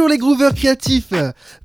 Bonjour les grooveurs créatifs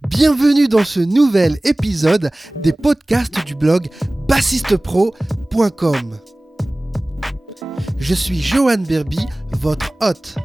Bienvenue dans ce nouvel épisode des podcasts du blog bassistepro.com. Je suis Johan Berby, votre hôte.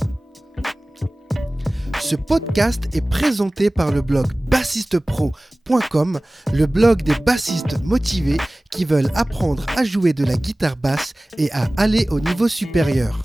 Ce podcast est présenté par le blog bassistepro.com, le blog des bassistes motivés qui veulent apprendre à jouer de la guitare basse et à aller au niveau supérieur.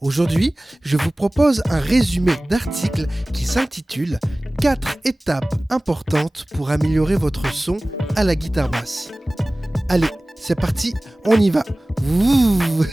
Aujourd'hui, je vous propose un résumé d'article qui s'intitule 4 étapes importantes pour améliorer votre son à la guitare basse. Allez, c'est parti, on y va. Ouh.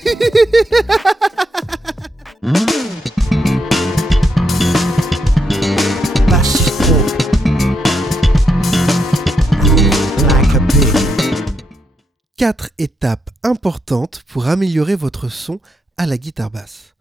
4 étapes importantes pour améliorer votre son à la guitare basse.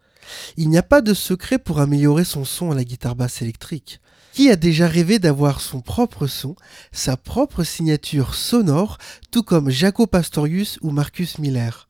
Il n'y a pas de secret pour améliorer son son à la guitare basse électrique. Qui a déjà rêvé d'avoir son propre son, sa propre signature sonore, tout comme Jaco Pastorius ou Marcus Miller?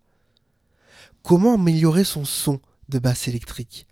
Comment améliorer son son de basse électrique?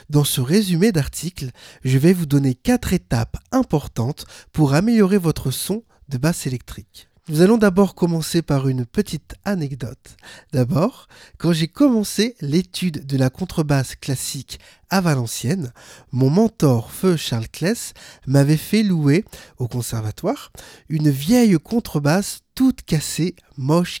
Dans ce résumé d'article, je vais vous donner 4 étapes importantes pour améliorer votre son de basse électrique. Nous allons d'abord commencer par une petite anecdote. D'abord, quand j'ai commencé l'étude de la contrebasse classique à Valenciennes, mon mentor feu Charles Kless m'avait fait louer au conservatoire une vieille contrebasse toute cassée, moche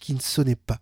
qui ne sonnait pas.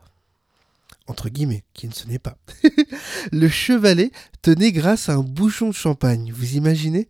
Entre guillemets, qui ne sonnait pas. Le chevalet tenait grâce à un bouchon de champagne, vous imaginez?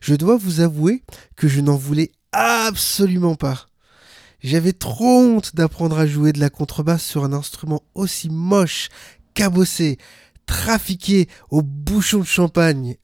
Je dois vous avouer que je n'en voulais absolument pas. J'avais trop honte d'apprendre à jouer de la contrebasse sur un instrument aussi moche, cabossé, trafiqué au bouchon de champagne.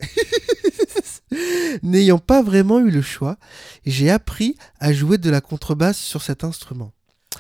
N'ayant pas vraiment eu le choix, j'ai appris à jouer de la contrebasse sur cet instrument.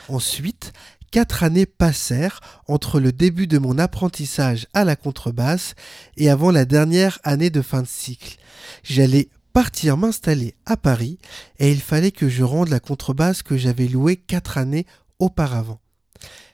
Ensuite, quatre années passèrent entre le début de mon apprentissage à la contrebasse et avant la dernière année de fin de cycle. J'allais partir m'installer à Paris et il fallait que je rende la contrebasse que j'avais louée quatre années auparavant.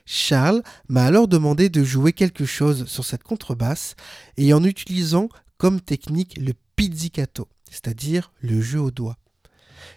Charles m'a alors demandé de jouer quelque chose sur cette contrebasse et en utilisant comme technique le pizzicato, c'est-à-dire le jeu au doigt.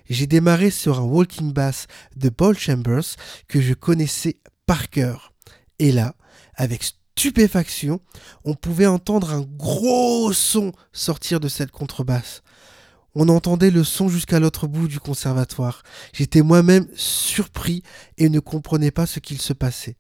J'ai démarré sur un walking bass de Paul Chambers que je connaissais par cœur. Et là, avec stupéfaction, on pouvait entendre un gros son sortir de cette contrebasse. On entendait le son jusqu'à l'autre bout du conservatoire. J'étais moi-même surpris et ne comprenais pas ce qu'il se passait.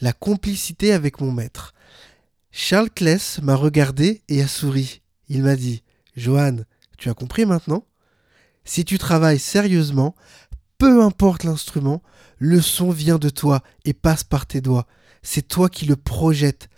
La complicité avec mon maître. Charles Kless m'a regardé et a souri. Il m'a dit Johan, tu as compris maintenant? Si tu travailles sérieusement, peu importe l'instrument, le son vient de toi et passe par tes doigts. C'est toi qui le projettes,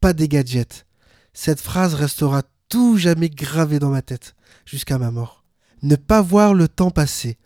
pas des gadgets. Cette phrase restera tout jamais gravé dans ma tête, jusqu'à ma mort. Ne pas voir le temps passer.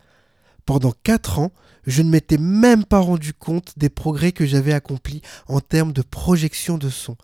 Pendant quatre ans, je ne m'étais même pas rendu compte des progrès que j'avais accomplis en termes de projection de son.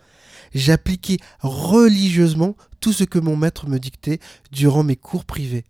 J'appliquais religieusement tout ce que mon maître me dictait durant mes cours privés.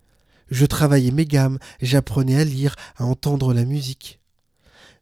Je travaillais mes gammes, j'apprenais à lire, à entendre la musique.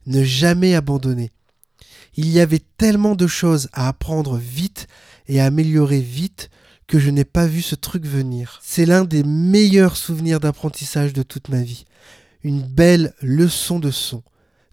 Ne jamais abandonner. Il y avait tellement de choses à apprendre vite et à améliorer vite je n'ai pas vu ce truc venir. C'est l'un des meilleurs souvenirs d'apprentissage de toute ma vie. Une belle leçon de son,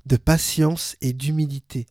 de patience et d'humilité.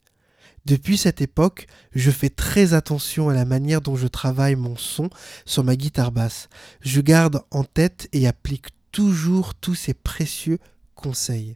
Depuis cette époque, je fais très attention à la manière dont je travaille mon son sur ma guitare basse. Je garde en tête et applique toujours tous ces précieux conseils.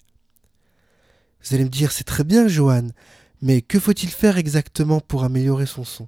Vous allez me dire, c'est très bien, Johan, mais que faut-il faire exactement pour améliorer son son?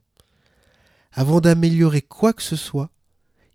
Avant d'améliorer quoi que ce soit,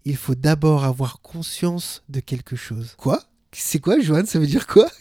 il faut d'abord avoir conscience de quelque chose. Quoi? C'est quoi, Joanne Ça veut dire quoi?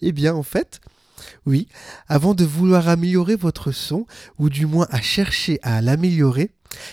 Eh bien, en fait, oui, avant de vouloir améliorer votre son, ou du moins à chercher à l'améliorer,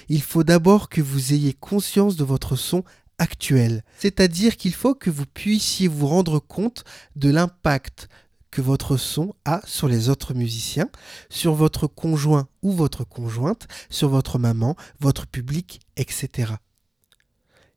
il faut d'abord que vous ayez conscience de votre son actuel. C'est-à-dire qu'il faut que vous puissiez vous rendre compte de l'impact que votre son a sur les autres musiciens, sur votre conjoint ou votre conjointe, sur votre maman, votre public, etc.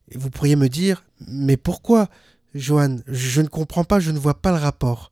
Et vous pourriez me dire, mais pourquoi, Johan? Je ne comprends pas, je ne vois pas le rapport.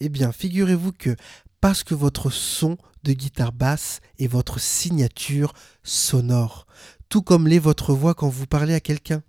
Eh bien, figurez-vous que parce que votre son de guitare basse est votre signature sonore. tout comme l'est votre voix quand vous parlez à quelqu'un.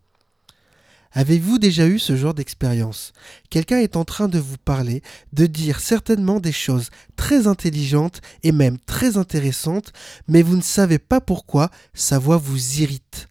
Avez-vous déjà eu ce genre d'expérience? Quelqu'un est en train de vous parler, de dire certainement des choses très intelligentes et même très intéressantes, mais vous ne savez pas pourquoi sa voix vous irrite,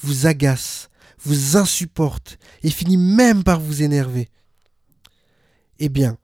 vous agace, vous insupporte et finit même par vous énerver. Eh bien,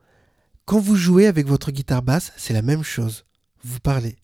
quand vous jouez avec votre guitare basse, c'est la même chose. Vous parlez.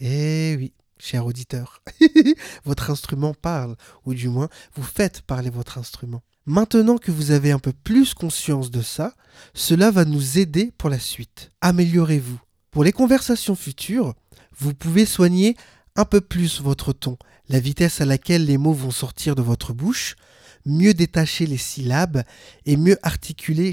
Eh oui, cher auditeur, votre instrument parle, ou du moins, vous faites parler votre instrument. Maintenant que vous avez un peu plus conscience de ça, cela va nous aider pour la suite. Améliorez-vous. Pour les conversations futures, vous pouvez soigner un peu plus votre ton, la vitesse à laquelle les mots vont sortir de votre bouche, mieux détacher les syllabes et mieux articuler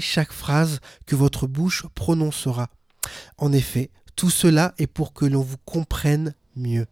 chaque phrase que votre bouche prononcera. En effet, tout cela est pour que l'on vous comprenne mieux.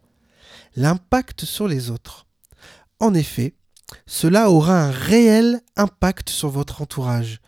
L'impact sur les autres. En effet, cela aura un réel impact sur votre entourage.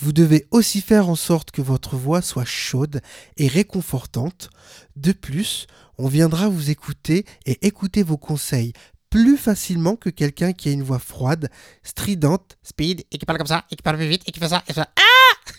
Vous devez aussi faire en sorte que votre voix soit chaude et réconfortante. De plus, on viendra vous écouter et écouter vos conseils plus facilement que quelqu'un qui a une voix froide, stridente, speed, et qui parle comme ça, et qui parle vite, et qui fait ça, et ça. Ah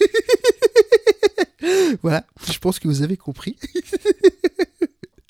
Voilà, je pense que vous avez compris.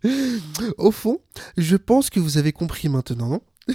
Au fond, je pense que vous avez compris maintenant, non?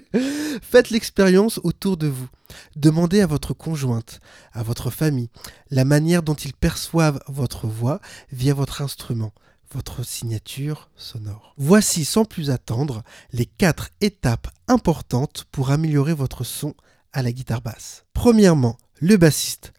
Faites l'expérience autour de vous. Demandez à votre conjointe, à votre famille, la manière dont ils perçoivent votre voix via votre instrument, votre signature sonore. Voici sans plus attendre les quatre étapes importantes pour améliorer votre son à la guitare basse. Premièrement, le bassiste.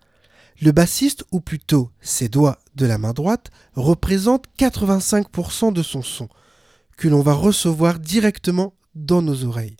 Le bassiste, ou plutôt ses doigts de la main droite, représente 85% de son son, que l'on va recevoir directement dans nos oreilles.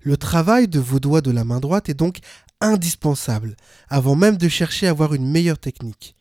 Le travail de vos doigts de la main droite est donc indispensable, avant même de chercher à avoir une meilleure technique.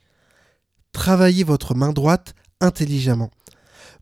Travaillez votre main droite intelligemment.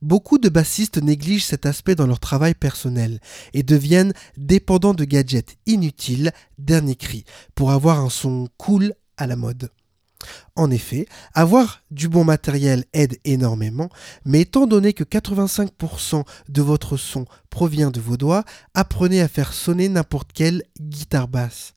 Beaucoup de bassistes négligent cet aspect dans leur travail personnel et deviennent dépendants de gadgets inutiles, dernier cri, pour avoir un son cool à la mode. En effet, avoir du bon matériel aide énormément, mais étant donné que 85% de votre son provient de vos doigts, apprenez à faire sonner n'importe quelle guitare basse.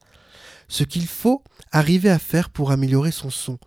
Ce qu'il faut arriver à faire pour améliorer son son,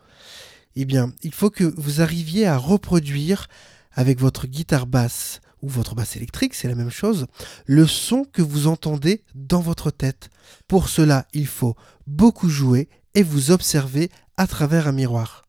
eh bien, il faut que vous arriviez à reproduire avec votre guitare basse ou votre basse électrique, c'est la même chose, le son que vous entendez dans votre tête. Pour cela, il faut beaucoup jouer et vous observer à travers un miroir.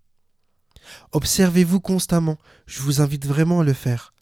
Observez-vous constamment, je vous invite vraiment à le faire.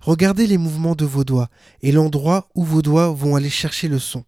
Regardez les mouvements de vos doigts et l'endroit où vos doigts vont aller chercher le son.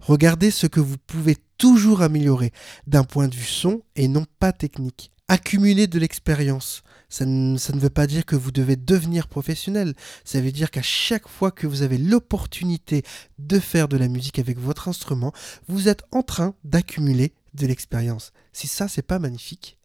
Regardez ce que vous pouvez toujours améliorer d'un point de vue son et non pas technique. Accumulez de l'expérience. Ça ne, ça ne, veut pas dire que vous devez devenir professionnel. Ça veut dire qu'à chaque fois que vous avez l'opportunité de faire de la musique avec votre instrument, vous êtes en train d'accumuler de l'expérience. Si ça, c'est pas magnifique.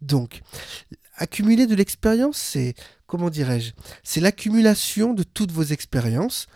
Donc, accumuler de l'expérience, c'est, comment dirais-je, c'est l'accumulation de toutes vos expériences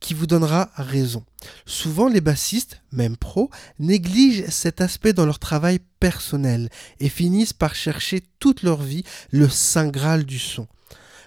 qui vous donnera raison. Souvent, les bassistes, même pros, négligent cet aspect dans leur travail personnel et finissent par chercher toute leur vie le saint graal du son.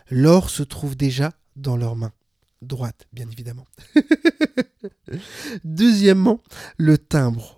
L'or se trouve déjà dans leurs mains. Droite, bien évidemment. Deuxièmement, le timbre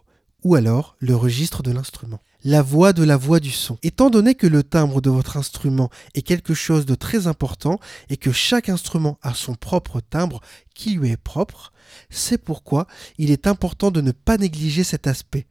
ou alors le registre de l'instrument. La voix de la voix du son. Étant donné que le timbre de votre instrument est quelque chose de très important et que chaque instrument a son propre timbre qui lui est propre, c'est pourquoi il est important de ne pas négliger cet aspect.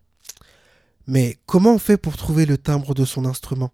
Mais comment on fait pour trouver le timbre de son instrument?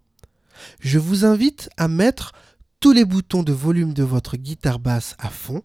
Je vous invite à mettre tous les boutons de volume de votre guitare basse à fond.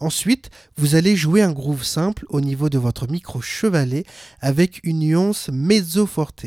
Ensuite, vous allez jouer un groove simple au niveau de votre micro chevalet avec une nuance mezzo forte.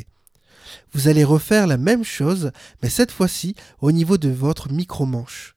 Vous allez refaire la même chose, mais cette fois-ci au niveau de votre micro manche.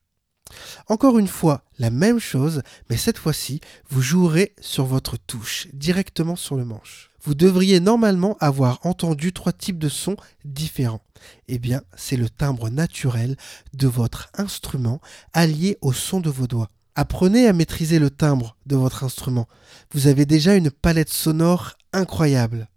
Encore une fois, la même chose, mais cette fois-ci, vous jouerez sur votre touche, directement sur le manche. Vous devriez normalement avoir entendu trois types de sons différents. Eh bien, c'est le timbre naturel de votre instrument allié au son de vos doigts. Apprenez à maîtriser le timbre de votre instrument. Vous avez déjà une palette sonore incroyable.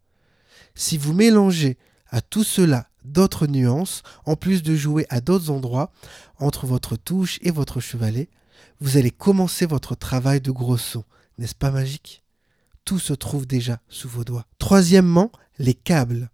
Si vous mélangez à tout cela d'autres nuances, en plus de jouer à d'autres endroits, entre votre touche et votre chevalet, vous allez commencer votre travail de gros son. N'est-ce pas magique? Tout se trouve déjà sous vos doigts. Troisièmement, les câbles.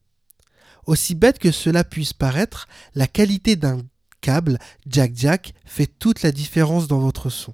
Aussi bête que cela puisse paraître, la qualité d'un câble jack-jack fait toute la différence dans votre son.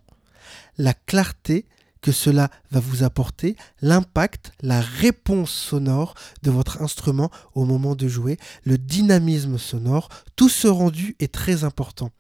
La clarté que cela va vous apporter, l'impact, la réponse sonore de votre instrument au moment de jouer, le dynamisme sonore, tout ce rendu est très important.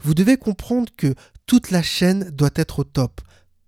Vous devez comprendre que toute la chaîne doit être au top.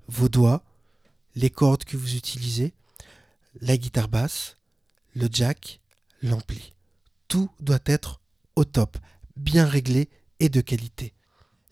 Vos doigts, les cordes que vous utilisez, la guitare basse, le jack, l'ampli. Tout doit être au top, bien réglé et de qualité.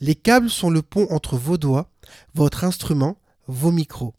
Les câbles sont le pont entre vos doigts, votre instrument, vos micros.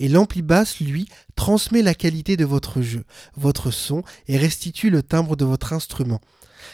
Et l'ampli basse, lui, transmet la qualité de votre jeu, votre son et restitue le timbre de votre instrument.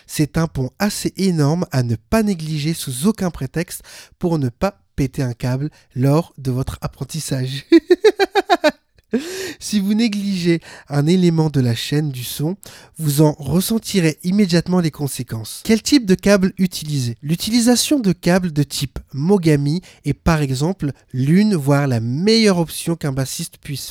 C'est un pont assez énorme à ne pas négliger sous aucun prétexte pour ne pas péter un câble lors de votre apprentissage. si vous négligez un élément de la chaîne du son, vous en ressentirez immédiatement les conséquences. Quel type de câble utiliser? L'utilisation de câbles de type Mogami est par exemple l'une voire la meilleure option qu'un bassiste puisse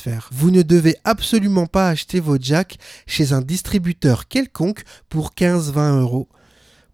faire. Vous ne devez absolument pas acheter vos jacks chez un distributeur quelconque pour 15-20 euros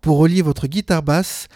pour relier votre guitare basse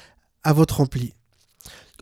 à votre ampli.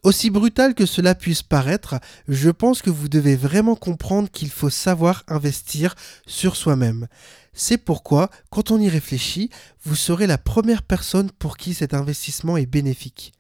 Aussi brutal que cela puisse paraître, je pense que vous devez vraiment comprendre qu'il faut savoir investir sur soi-même. C'est pourquoi, quand on y réfléchit, vous serez la première personne pour qui cet investissement est bénéfique.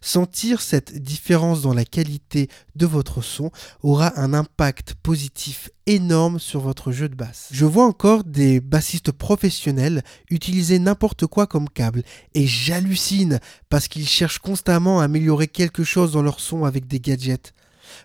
Sentir cette différence dans la qualité de votre son aura un impact positif énorme sur votre jeu de basse. Je vois encore des bassistes professionnels utiliser n'importe quoi comme câble et j'hallucine parce qu'ils cherchent constamment à améliorer quelque chose dans leur son avec des gadgets.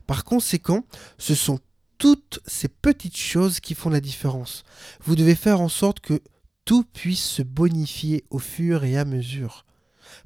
Par conséquent, ce sont toutes ces petites choses qui font la différence. Vous devez faire en sorte que tout puisse se bonifier au fur et à mesure.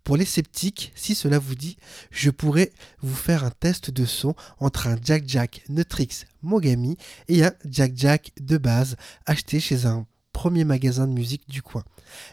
Pour les sceptiques, si cela vous dit, je pourrais vous faire un test de son entre un Jack Jack Neutrix Mogami et un Jack Jack de base acheté chez un premier magasin de musique du coin.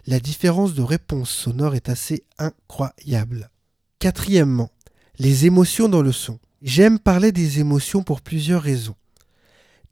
La différence de réponse sonore est assez incroyable. Quatrièmement, les émotions dans le son. J'aime parler des émotions pour plusieurs raisons.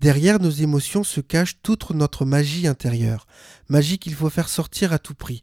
Derrière nos émotions se cache toute notre magie intérieure, magie qu'il faut faire sortir à tout prix,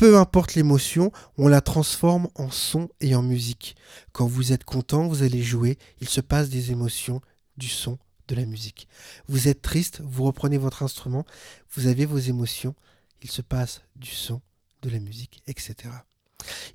peu importe l'émotion, on la transforme en son et en musique. Quand vous êtes content, vous allez jouer, il se passe des émotions, du son, de la musique. Vous êtes triste, vous reprenez votre instrument, vous avez vos émotions, il se passe du son, de la musique, etc.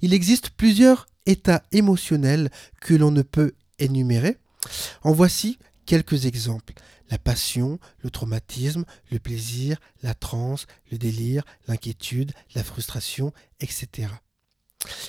Il existe plusieurs états émotionnels que l'on ne peut énumérer. En voici quelques exemples la passion, le traumatisme, le plaisir, la transe, le délire, l'inquiétude, la frustration, etc.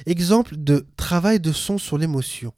Exemple de travail de son sur l'émotion.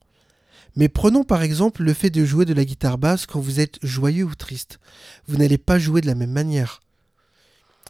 Mais prenons par exemple le fait de jouer de la guitare basse quand vous êtes joyeux ou triste. Vous n'allez pas jouer de la même manière.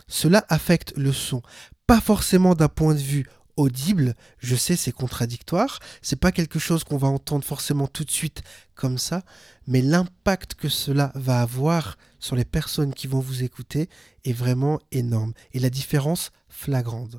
Cela affecte le son, pas forcément d'un point de vue audible, je sais c'est contradictoire, c'est pas quelque chose qu'on va entendre forcément tout de suite comme ça, mais l'impact que cela va avoir sur les personnes qui vont vous écouter est vraiment énorme et la différence flagrante.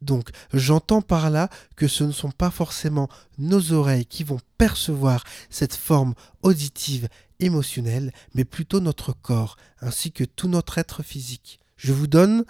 Donc j'entends par là que ce ne sont pas forcément nos oreilles qui vont percevoir cette forme auditive émotionnelle, mais plutôt notre corps ainsi que tout notre être physique. Je vous donne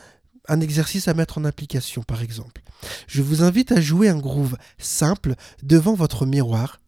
un exercice à mettre en application, par exemple. Je vous invite à jouer un groove simple devant votre miroir.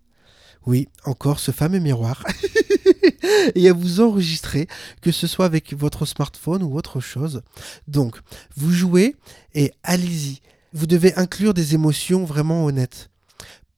Oui, encore ce fameux miroir. et à vous enregistrer, que ce soit avec votre smartphone ou autre chose. Donc, vous jouez et allez-y. Vous devez inclure des émotions vraiment honnêtes.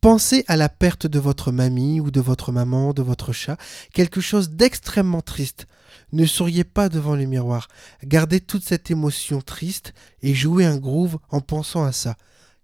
Pensez à la perte de votre mamie ou de votre maman, de votre chat, quelque chose d'extrêmement triste. Ne souriez pas devant le miroir. Gardez toute cette émotion triste et jouez un groove en pensant à ça.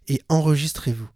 Et enregistrez-vous.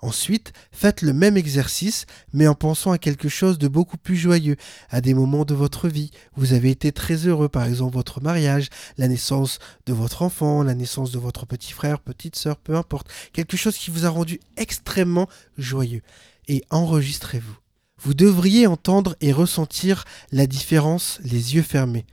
Ensuite, faites le même exercice, mais en pensant à quelque chose de beaucoup plus joyeux, à des moments de votre vie. Vous avez été très heureux, par exemple votre mariage, la naissance de votre enfant, la naissance de votre petit frère, petite sœur, peu importe. Quelque chose qui vous a rendu extrêmement joyeux. Et enregistrez-vous. Vous devriez entendre et ressentir la différence les yeux fermés.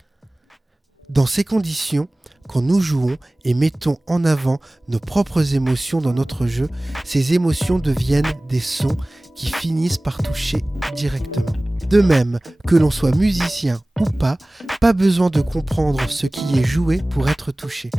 Dans ces conditions, quand nous jouons et mettons en avant nos propres émotions dans notre jeu, ces émotions deviennent des sons qui finissent par toucher directement. De même que l'on soit musicien ou pas, pas besoin de comprendre ce qui est joué pour être touché.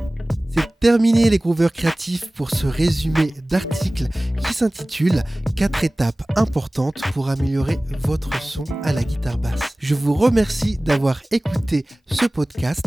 C'est terminé les grooveurs créatifs pour ce résumé d'article qui s'intitule 4 étapes importantes pour améliorer votre son à la guitare basse. Je vous remercie d'avoir écouté ce podcast.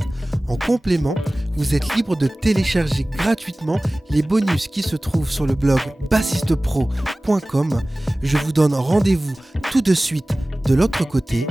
En complément, vous êtes libre de télécharger gratuitement les bonus qui se trouvent sur le blog bassistepro.com. Je vous donne rendez-vous tout de suite de l'autre côté.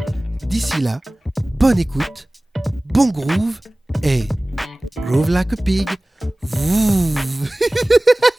D'ici là, bonne écoute, bon groove et groove like a pig. Vroom.